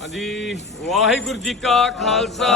ਹਾਂਜੀ, ਵਾਹਿਗੁਰੂ ਜੀ ਕਾ ਖਾਲਸਾ,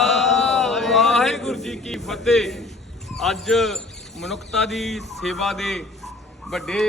ਵਾਹਿਗੁਰੂ ਜੀ ਕੀ ਫਤਿਹ। ਅੱਜ ਮਨੁੱਖਤਾ ਦੀ ਸੇਵਾ ਦੇ ਵੱਡੇ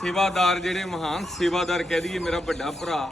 ਸੇਵਾਦਾਰ ਜਿਹੜੇ ਮਹਾਨ ਸੇਵਾਦਾਰ ਕਹਿ ਦਈਏ, ਮੇਰਾ ਵੱਡਾ ਭਰਾ,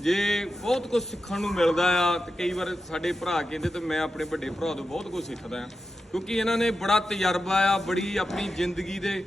ਜੇ ਬਹੁਤ ਕੁਝ ਸਿੱਖਣ ਨੂੰ ਮਿਲਦਾ ਆ, ਤੇ ਕਈ ਵਾਰ ਸਾਡੇ ਭਰਾ ਕਹਿੰਦੇ ਤੇ ਮੈਂ ਆਪਣੇ ਵੱਡੇ ਭਰਾ ਤੋਂ ਬਹੁਤ ਕੁਝ ਸਿੱਖਦਾ ਆ। ਕਿਉਂਕਿ ਇਹਨਾਂ ਨੇ ਬੜਾ ਤਜਰਬਾ ਆ, ਬੜੀ ਆਪਣੀ ਜ਼ਿੰਦਗੀ ਦੇ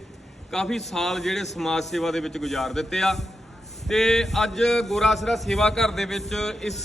ਕਾਫੀ ਸਾਲ ਜਿਹੜੇ ਸਮਾਜ ਸੇਵਾ ਦੇ ਵਿੱਚ ਗੁਜ਼ਾਰ ਦਿੱਤੇ ਆ। ਤੇ ਅੱਜ ਗੋਰਾਸਰਾ ਸੇਵਾ ਘਰ ਦੇ ਵਿੱਚ, ਇਸ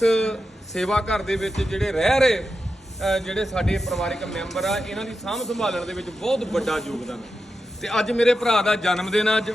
ਸੇਵਾ ਘਰ ਦੇ ਵਿੱਚ ਜਿਹੜੇ ਰਹਿ ਰਹੇ ਜਿਹੜੇ ਸਾਡੇ ਪਰਿਵਾਰਿਕ ਮੈਂਬਰ ਆ, ਇਹਨਾਂ ਦੀ ਸਾਂਭ ਸੰਭਾਲਣ ਦੇ ਵਿੱਚ ਬਹੁਤ ਵੱਡਾ ਯੋਗਦਾਨ ਹੈ। ਤੇ ਅੱਜ ਮੇਰੇ ਭਰਾ ਦਾ ਜਨਮ ਦਿਨ ਅੱਜ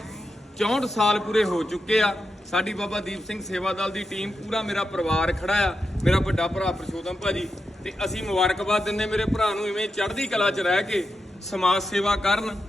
64 ਸਾਲ ਪੂਰੇ ਹੋ ਚੁੱਕੇ ਆ। ਸਾਡੀ ਬਾਬਾ ਦੀਪ ਸਿੰਘ ਸੇਵਾ ਦਲ ਦੀ ਟੀਮ ਪੂਰਾ ਮੇਰਾ ਪਰਿਵਾਰ ਖੜਾ ਆ, ਮੇਰਾ ਵੱਡਾ ਭਰਾ ਪ੍ਰਸ਼ੋਤਮ ਭਾਜੀ। ਤੇ ਅਸੀਂ ਮੁਬਾਰਕਬਾਦ ਦਿੰਦੇ ਮੇਰੇ ਭਰਾ ਨੂੰ ਇਵੇਂ ਚੜ੍ਹਦੀ ਕਲਾ 'ਚ ਰਹਿ ਕੇ ਸਮਾਜ ਸੇਵਾ ਕਰਨ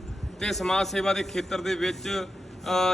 ਤੇ ਸਮਾਜ ਸੇਵਾ ਦੇ ਖੇਤਰ ਦੇ ਵਿੱਚ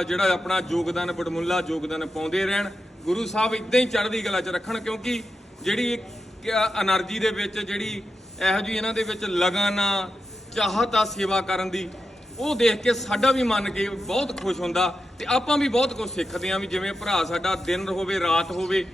ਜਿਹੜਾ ਆਪਣਾ ਯੋਗਦਾਨ ਬਟਮੁੱਲਾ ਯੋਗਦਾਨ ਪਾਉਂਦੇ ਰਹਿਣ, ਗੁਰੂ ਸਾਹਿਬ ਇਦਾਂ ਹੀ ਚੜ੍ਹਦੀ ਕਲਾ 'ਚ ਰੱਖਣ, ਕਿਉਂਕਿ ਜਿਹੜੀ એનર્ਜੀ ਦੇ ਵਿੱਚ, ਜਿਹੜੀ ਇਹੋ ਜੀ ਇਹਨਾਂ ਦੇ ਵਿੱਚ ਲਗਨ ਆ, ਚਾਹਤ ਆ ਸੇਵਾ ਕਰਨ ਦੀ, ਉਹ ਦੇਖ ਕੇ ਸਾਡਾ ਵੀ ਮਨ ਕੇ ਬਹੁਤ ਖੁਸ਼ ਹੁੰਦਾ ਤੇ ਆਪਾਂ ਵੀ ਬਹੁਤ ਕੁਝ ਸਿੱਖਦੇ ਆ ਵੀ ਜਿਵੇਂ ਭਰਾ ਸਾਡਾ ਦਿਨ ਹੋਵੇ, ਰਾਤ ਹੋਵੇ,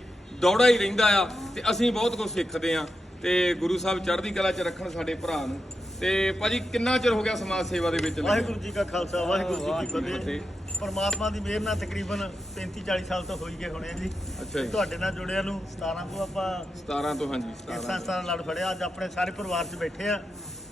ਦੌੜਾ ਹੀ ਰਹਿੰਦਾ ਆ ਤੇ ਅਸੀਂ ਬਹੁਤ ਕੁਝ ਸਿੱਖਦੇ ਆ ਤੇ ਗੁਰੂ ਸਾਹਿਬ ਚੜ੍ਹਦੀ ਕਲਾ 'ਚ ਰੱਖਣ ਸਾਡੇ ਭਰਾ ਨੂੰ। ਤੇ ਭਾਜੀ ਕਿੰਨਾ ਚਿਰ ਹੋ ਗਿਆ ਸਮਾਜ ਸੇਵਾ ਦੇ ਵਿੱਚ ਲੱਗੇ? ਵਾਹਿਗੁਰੂ ਜੀ ਕਾ ਖਾਲਸਾ ਵਾਹਿਗੁਰੂ ਜੀ ਕੀ ਫਤਿਹ। ਫਤਿਹ। ਪਰਮਾਤਮਾ ਦੀ ਮਿਹਰ ਨਾਲ ਤਕਰੀਬਨ 35 40 ਸਾਲ ਤੋਂ ਹੋਈ ਗਏ ਹੋਣੇ ਆ ਜੀ। ਅੱਛਾ ਜੀ। ਤੁਹਾਡੇ ਨਾਲ ਜੁੜਿਆ ਨੂੰ 17 ਤੋਂ ਆਪਾਂ 17 ਤੋਂ ਹਾਂਜੀ ਇਸ 17 ਸੰਸਥਾ ਨਾਲ ਲੜ ਫੜਿਆ। ਅੱਜ ਆਪਣੇ ਸਾਰੇ ਪਰਿਵਾਰ 'ਚ ਬੈਠੇ ਆ।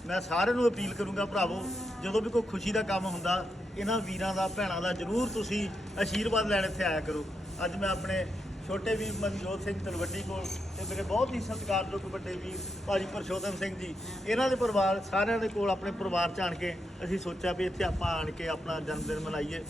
ਮੈਂ ਸਾਰਿਆਂ ਨੂੰ ਅਪੀਲ ਕਰੂੰਗਾ ਭਰਾਵੋ ਜਦੋਂ ਵੀ ਕੋਈ ਖੁਸ਼ੀ ਦਾ ਕੰਮ ਹੁੰਦਾ ਇਹਨਾਂ ਵੀਰਾਂ ਦਾ ਭੈਣਾਂ ਦਾ ਜਰੂਰ ਤੁਸੀਂ ਆਸ਼ੀਰਵਾਦ ਲੈਣ ਇੱਥੇ ਆਇਆ ਕਰੋ। ਅੱਜ ਮੈਂ ਆਪਣੇ ਛੋਟੇ ਵੀਰ ਮਨਜੋਤ ਸਿੰਘ ਤਲਵੱਡੀ ਕੋਲ ਤੇ ਮੇਰੇ ਬਹੁਤ ਹੀ ਸਤਿਕਾਰਯੋਗ ਵੱਡੇ ਵੀਰ ਭਾਜੀ ਪਰਸ਼ੋਤਮ ਸਿੰਘ ਜੀ। ਇਹਨਾਂ ਦੇ ਪਰਿਵਾਰ ਸਾਰਿਆਂ ਦੇ ਕੋਲ ਆਪਣੇ ਪਰਿਵਾਰ 'ਚ ਆਣ ਕੇ ਅਸੀਂ ਸੋਚਿਆ ਵੀ ਇੱਥੇ ਆਪਾਂ ਆਣ ਕੇ ਆਪਣਾ ਜਨਮ ਦਿਨ ਮਨਾਈਏ।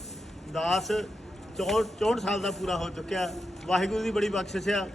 ਦਾਸ 64 64 ਸਾਲ ਦਾ ਪੂਰਾ ਹੋ ਚੁੱਕਿਆ। ਵਾਹਿਗੁਰੂ ਦੀ ਬੜੀ ਬਖਸ਼ਿਸ਼ ਆ।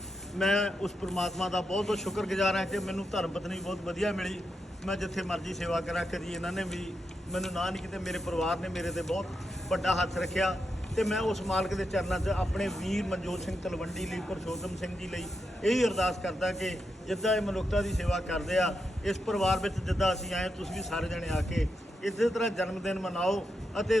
ਮੈਂ ਉਸ ਪ੍ਰਮਾਤਮਾ ਦਾ ਬਹੁਤ ਬਹੁਤ ਸ਼ੁਕਰਗੁਜ਼ਾਰ ਹਾਂ ਕਿ ਮੈਨੂੰ ਧਰਮ ਪਤਨੀ ਬਹੁਤ ਵਧੀਆ ਮਿਲੀ। ਮੈਂ ਜਿੱਥੇ ਮਰਜ਼ੀ ਸੇਵਾ ਕਰਾਂ ਕਰੀ ਇਹਨਾਂ ਨੇ ਵੀ ਮੈਨੂੰ ਨਾ ਨਹੀਂ ਕਿਤੇ ਮੇਰੇ ਪਰਿਵਾਰ ਨੇ ਮੇਰੇ ਤੇ ਬਹੁਤ ਵੱਡਾ ਹੱਥ ਰੱਖਿਆ। ਤੇ ਮੈਂ ਉਸ ਮਾਲਕ ਦੇ ਚਰਨਾਂ 'ਚ ਆਪਣੇ ਵੀਰ ਮਨਜੋਤ ਸਿੰਘ ਤਲਵੰਡੀ ਲਈ, ਪੁਰਸ਼ੋਤਮ ਸਿੰਘ ਜੀ ਲਈ ਇਹੀ ਅਰਦਾਸ ਕਰਦਾ ਕਿ ਜਿੱਦਾਂ ਇਹ ਮਨੁੱਖਤਾ ਦੀ ਸੇਵਾ ਕਰਦੇ ਆ, ਇਸ ਪਰਿਵਾਰ ਵਿੱਚ ਜਿੱਦਾਂ ਅਸੀਂ ਆਏ ਤੁਸੀਂ ਵੀ ਸਾਰੇ ਜਣੇ ਆ ਕੇ ਇਸੇ ਤਰ੍ਹਾਂ ਜਨਮ ਦਿਨ ਮਨਾਓ ਅਤੇ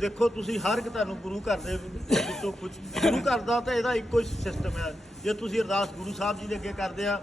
ਦੇਖੋ ਤੁਸੀਂ ਹਰ ਇੱਕ ਤੁਹਾਨੂੰ ਗੁਰੂ ਘਰ ਦੇ ਵਿੱਚੋਂ ਕੁਝ ਗੁਰੂ ਘਰ ਦਾ ਤਾਂ ਇਹਦਾ ਇੱਕੋ ਹੀ ਸਿਸਟਮ ਹੈ ਜੇ ਤੁਸੀਂ ਅਰਦਾਸ ਗੁਰੂ ਸਾਹਿਬ ਜੀ ਦੇ ਅੱਗੇ ਕਰਦੇ ਆ,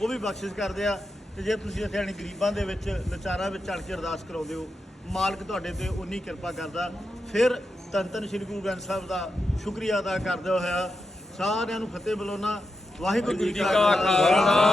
ਉਹ ਵੀ ਬਖਸ਼ਿਸ਼ ਕਰਦੇ ਆ ਤੇ ਜੇ ਤੁਸੀਂ ਇੱਥੇ ਆਣੀ ਗਰੀਬਾਂ ਦੇ ਵਿੱਚ ਵਿਚਾਰਾਂ ਵਿੱਚ ਚੜ ਕੇ ਅਰਦਾਸ ਕਰਾਉਂਦੇ ਹੋ, ਮਾਲਕ ਤੁਹਾਡੇ ਤੇ ਉਨੀ ਕਿਰਪਾ ਕਰਦਾ। ਫਿਰ ਧੰਨ ਧੰਨ ਸ੍ਰੀ ਗੁਰੂ ਗ੍ਰੰਥ ਸਾਹਿਬ ਦਾ ਸ਼ੁਕਰੀਆ ਅਦਾ ਕਰਦੇ ਹੋਇਆ ਸਾਰਿਆਂ ਨੂੰ ਫਤਿਹ ਬੁਲਾਉਣਾ ਵਾਹਿਗੁਰੂ ਜੀ ਕਾ ਖਾਲਸਾ।